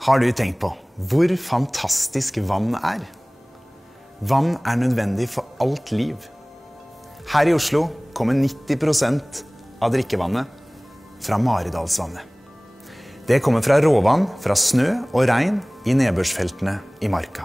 Har du tenkt på hvor fantastisk vann er? Vann er nødvendig for alt liv. Her i Oslo kommer 90% av drikkevannet fra Maridalsvannet. Det kommer fra råvann fra snø og regn i nedbørsfeltene i Marka.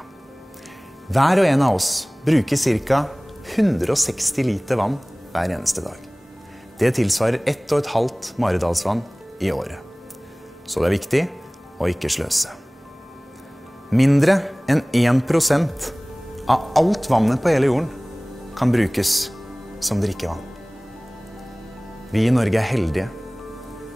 Hver og en av oss bruker ca. 160 liter vann hver eneste dag. Det tilsvarer 1,5 Maridalsvann i året. Så det er viktig å ikke sløse. Mindre enn 1% av alt vannet på hele jorden kan brukes som drikkevann. Vi i Norge er heldige.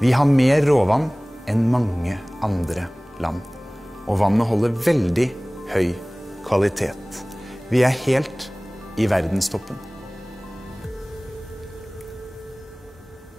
Vi har mer råvann enn mange andre land. Og vannet holder veldig høy kvalitet. Vi er helt i verdenstoppen.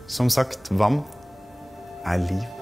Som sagt, vann er liv.